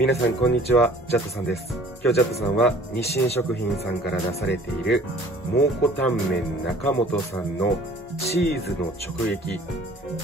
皆さんこんにちはジャットさんです。今日ジャットさんは日清食品さんから出されている蒙古タンメン中本さんのチーズの直撃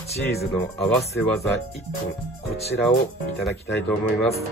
チーズの合わせ技1本こちらをいただきたいと思います。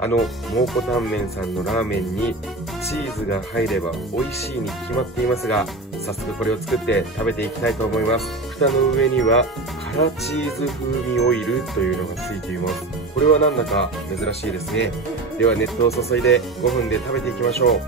あの蒙古タンメンさんのラーメンにチーズが入れば美味しいに決まっていますが早速これを作って食べていきたいと思います。蓋の上には辛チーズ風味オイルというのがついています。これはなんだか珍しいですね。では熱湯を注いで5分で食べていきましょう。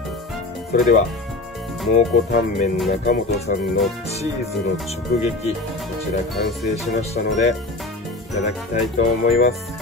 それでは蒙古タンメン中本さんのチーズの直撃。こちら完成しましたのでいただきたいと思います。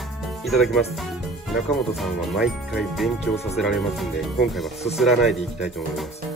いただきます。中本さんは毎回勉強させられますんで今回はすすらないでいきたいと思います。こ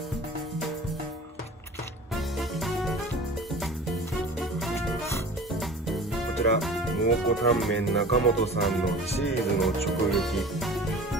ちら蒙古タンメン中本さんのチーズの直撃。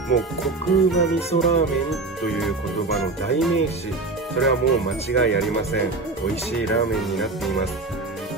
もうコクうま味噌ラーメンという言葉の代名詞。それはもう間違いありません。美味しいラーメンになっています。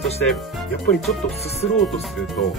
そしてやっぱりちょっとすすろうとすると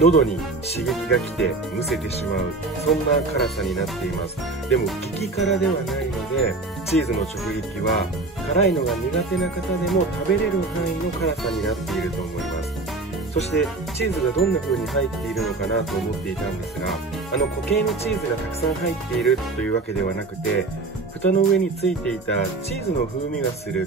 喉に刺激が来てむせてしまう。そんな辛さになっています。でも激辛ではないのでチーズの直撃は辛いのが苦手な方でも食べれる範囲の辛さになっていると思います。そしてチーズがどんな風に入っているのかなと思っていたんですがあの固形のチーズがたくさん入っているというわけではなくて蓋の上についていたチーズの風味がする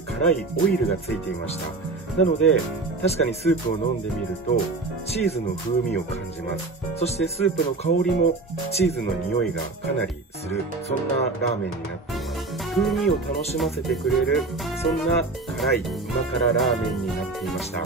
辛いオイルがついていました。なので確かにスープを飲んでみるとチーズの風味を感じます。そしてスープの香りもチーズの匂いがかなりする。そんなラーメンになっています。風味を楽しませてくれるそんな辛いうま辛ラーメンになっていました。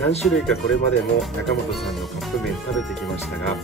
何種類かこれまでも中本さんのカップ麺食べてきましたが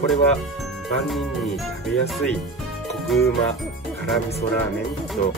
これは万人に食べやすいコクうま辛味噌ラーメンと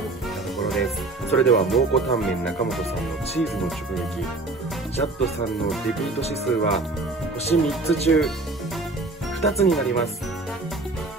ころです。それでは蒙古タンメン中本さんのチーズの直撃。ジャットさんのリピート指数は星3つ中2つになります。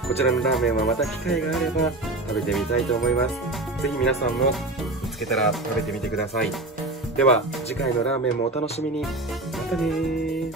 こちらのラーメンはまた機会があれば食べてみたいと思います。是非皆さんも見つけたら食べてみてください。では次回のラーメンもお楽しみに。またね